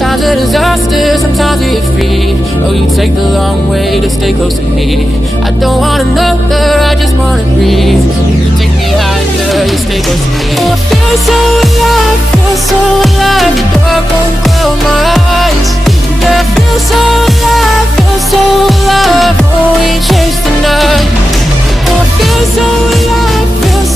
Sometimes a disaster, sometimes we are free. Oh, you take the long way to stay close to me. I don't want another, I just wanna breathe. You take me higher, you stay close to me. Oh, I feel so alive, feel so alive.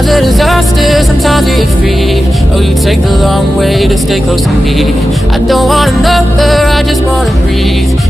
Sometimes a disaster, sometimes we free. Oh, you take the long way to stay close to me. I don't want another, I just wanna breathe.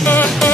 Oh,